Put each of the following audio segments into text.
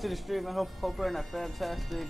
to the stream. I hope, hope we're in a fantastic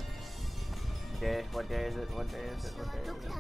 day. What day is it? What day is it? What day is it?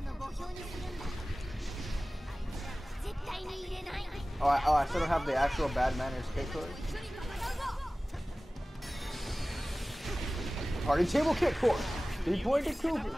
Oh, I, oh, I still don't have the actual bad manners kick course. Party table kick course. Three to Cooper.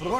よ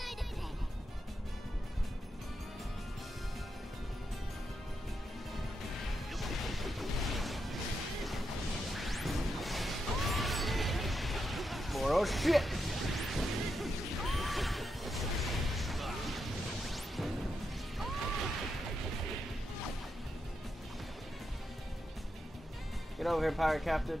Get over here, pirate captain.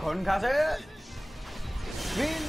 Concassé! Spin!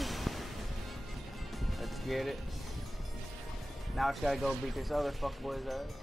Let's get it. Now I just gotta go beat this other fuckboy's ass.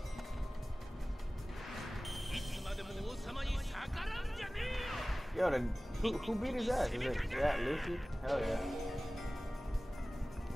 Yo, then who, who beat his ass? Is it that Lucy? Hell yeah.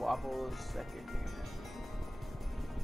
Waffles second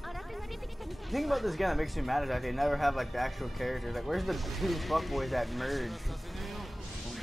The thing about this game that makes me mad is that they never have like the actual characters. Like, where's the two fuckboys that merge?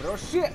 Bro, shit!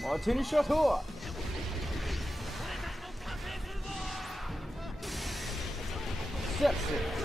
Martin Chateau! Sepsis!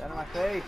Out of my face.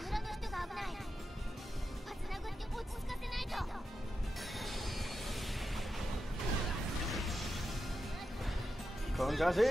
Konjashi!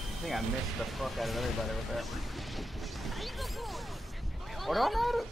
I think I missed the fuck out of everybody with that. What on that?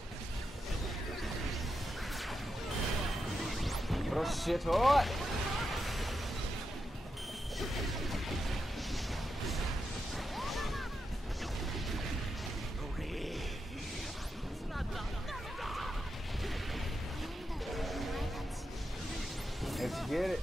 Bro shit hot! Let's it.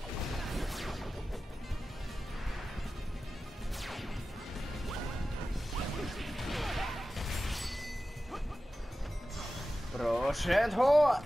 Hot!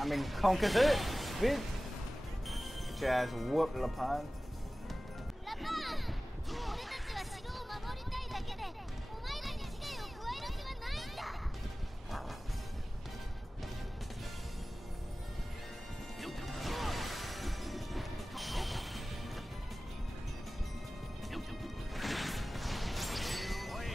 I mean, conquers it! Bitch! Get your ass whooped, Lapahn.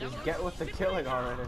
Just get with the killing already.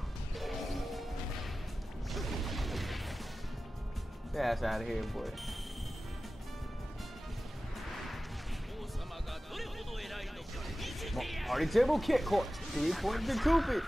Get ass out of here, boy. Party table kick court. Three point to Cupid.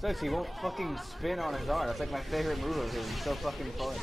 Sucks he won't fucking spin on his arm. That's like my favorite move of his. He's so fucking fun.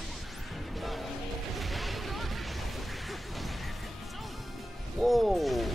Whoa!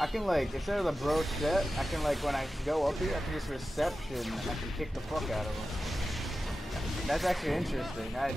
I can like, instead of the bro set, I can like, when I go up here, I can just reception, I can kick the fuck out of him. That's actually interesting. I,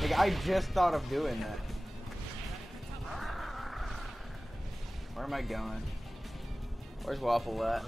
like, I just thought of doing that. Where am I going? Where's Wapol at?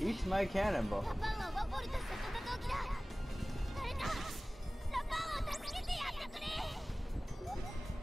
Eat my cannonball.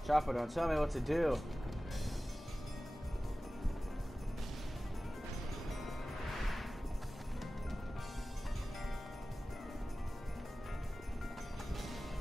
Chopper, don't tell me what to do.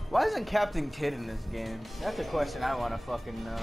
Why isn't Captain Kid in this game? That's a question I want to fucking know.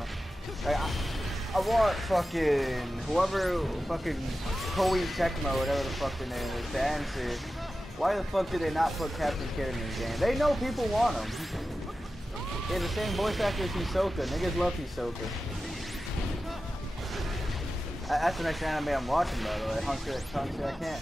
Like, I, I want fucking whoever fucking Koei Tecmo, whatever the fuck their name is, to answer. Why the fuck did they not put Captain Kid in this game? They know people want him. They're the same voice actor as Hisoka. Niggas love Hisoka. That's the next anime I'm watching, by the way. Hunter x Hunter. I can't.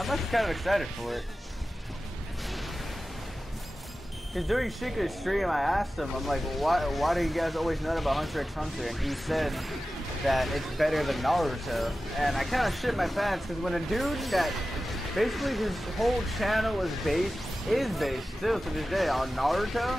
I'm actually kind of excited for it. Cause during Shika's stream, I asked him, I'm like, why, why do you guys always know about Hunter x Hunter? And he said that it's better than Naruto. And I kind of shit my pants, because when a dude that basically his whole channel is based, is based still to this day on Naruto,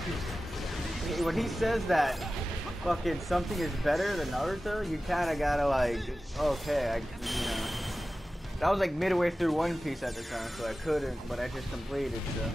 when he says that fucking something is better than Naruto, you kind of gotta like, okay, I, you know. That was like midway through One Piece at the time, so I couldn't, but I just completed, so.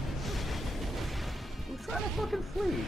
Trying to fucking flee?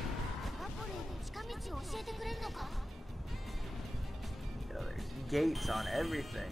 Yo, there's gates on everything.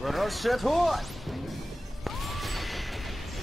Rush Tour!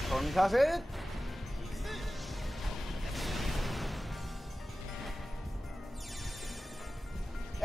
Konkasit!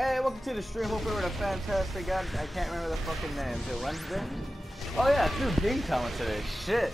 Hey, welcome to the stream. Hope we're a fantastic guy. I can't remember the fucking name. Is it Wednesday? Oh yeah, dude, Game comment today. Shit.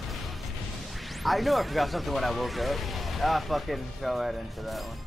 I knew I forgot something when I woke up. Ah, fucking fell right into that one.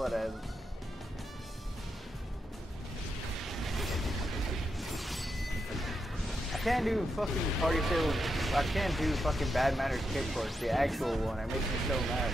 Whatever. I can't do fucking party field. I can't do fucking bad manners kick course, the actual one. It makes me so mad.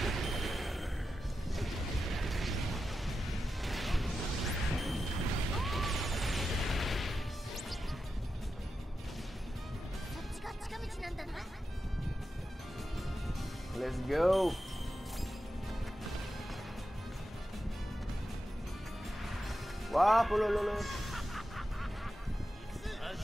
와뿔룰룰루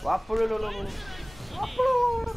와뿔룰룰루 와뿔룰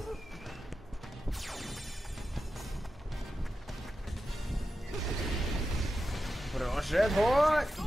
Proszę, chodź!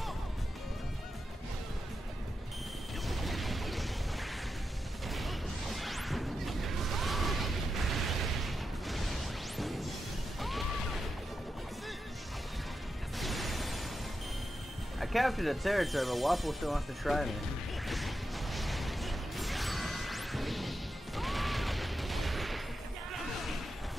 Captured the territory, but Wapol still wants to try me.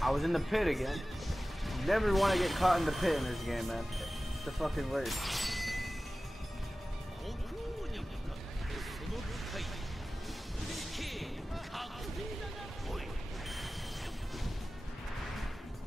I was in the pit again. Never want to get caught in the pit in this game, man. The fucking worst.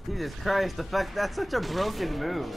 Jesus Christ, the fact that's such a broken move.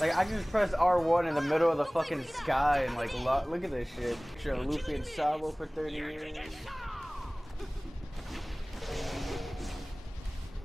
Like, I can just press R1 in the middle of the fucking sky and, like, lo look at this shit. Show Luffy and Sabo for 30 years.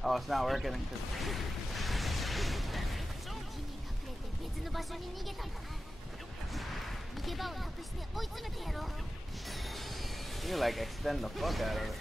Oh, it's not working. 場所に逃げたんだ逃げ場をなくして追い詰めてやろう You can, like, extend the fuck out of it.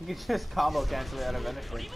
You can just combo cancel it out of anything.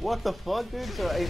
What the fuck, dude? So I...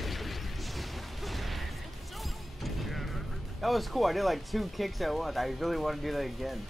That was cool. I did like two kicks at once. I really want to do that again.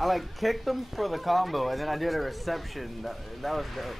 I like kicked them for the combo, and then I did a reception. That, that was dope.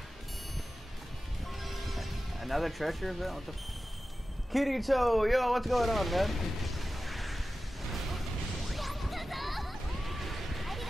Another treasure event? What the? F- Kirito, yo, what's going on, man?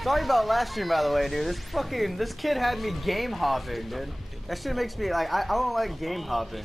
Sorry about last stream, by the way, dude. This fucking this kid had me game hopping, dude. That shit makes me like I, I don't like game hopping,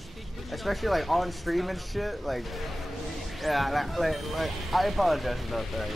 especially like on stream and shit. Like, yeah, like like, like I apologize about that.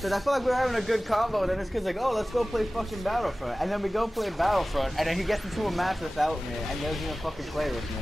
Cause I feel like we are having a good combo, and then this kid's like, "Oh, let's go play fucking Battlefront," and then we go play Battlefront, and then he gets into a match without me, and doesn't even fucking play with me.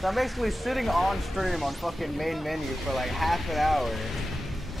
So I'm basically sitting on stream on fucking main menu for like half an hour,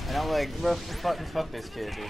And I'm like, bro, fuck, this kid, dude.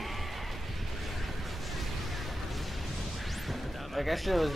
Like that shit was.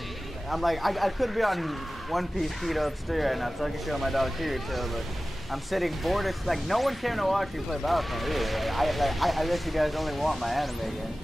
I'm like, I, I could be on One Piece keto upstairs right now, talking shit on my dog Kirito, but I'm sitting bored. It's like no one came to watch me play Battlefront. Really, like, I like I, I bet you guys only want my anime again.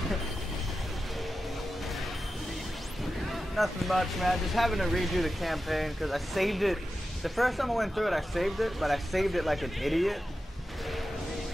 Nothing much, man. Just having to redo the campaign because I saved it. The first time I went through it, I saved it, but I saved it like an idiot.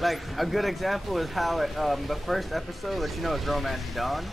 Like a good example is how it, um, the first episode, which you know is Romance Dawn,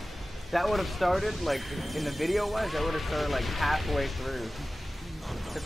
that would have started like in the video wise. That would have started like halfway through.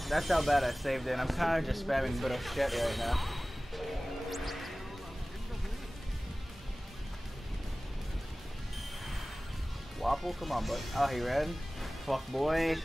That's how bad I saved it. I'm kind of just spamming bit of shit right now. Wapol, come on, bud. Oh, he ran. Fuck boy.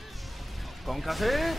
Gonkase.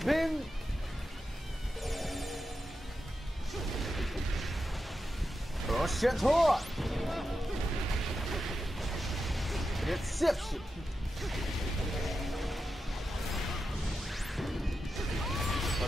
Spin. Oh shit, hot. Reception. On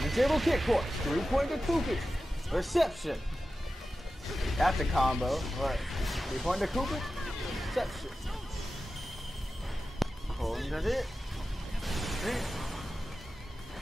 the table kick course. Three point to Kukic. Reception. That's a combo. Alright. Three point to Kukic. Reception. Does it.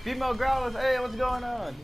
Female growlers, hey, what's going on?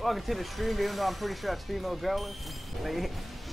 Welcome to the stream, even though I'm pretty sure that's female growlers.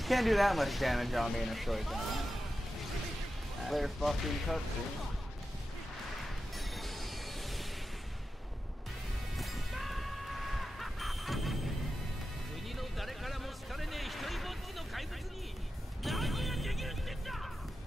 Can't do that much damage on me in a short time. They're fucking cutscene.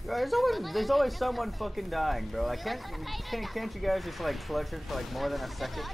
There's always there's always someone fucking dying, bro. I can't can't can't you guys just like clutch it for like more than a second?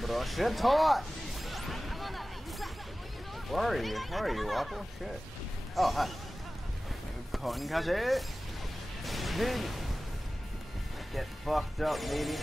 Bro, shit hot. Where are you? Where are you, Wapol? Shit. Oh, hi. Concassé. Dude. Get fucked up, baby.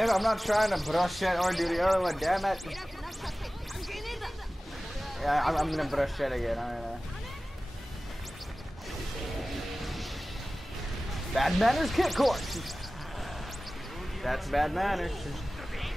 Damn I'm not trying to brush it or do the other one, damn it. Yeah, I'm, I'm gonna brush it again, know. Bad manners kick course. That's bad manners.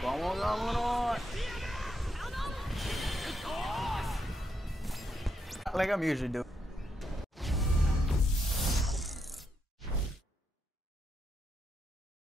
Come on, come on. Like I'm usually doing.